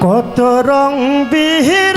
কত রং বিরঙ্গে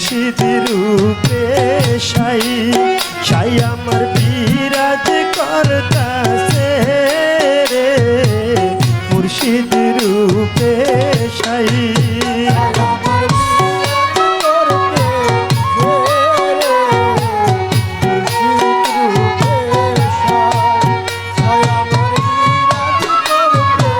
মুর্শিদ রূপে সাই।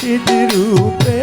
মুর্শিদ রূপে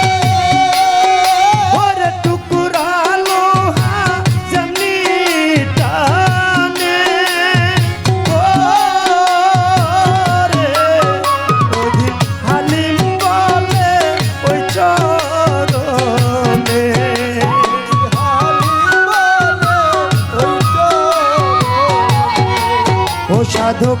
সাধক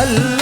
هل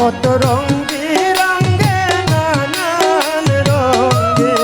কত রঙ্গে রঙ্গে নানান রঙ্গে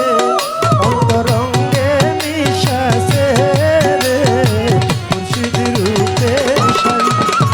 অন্তরঙ্গে নিঃশ্বাসে রে। খুশির রূপে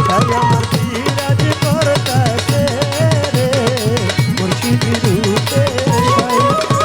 তাই আমার বিরাজ করতাছে রে। খুশির রূপে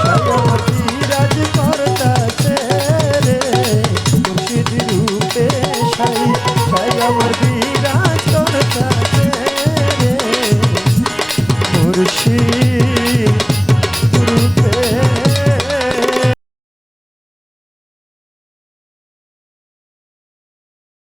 তাই আমার বিরাজ করতাছে রে। খুশির রূপে তাই আমার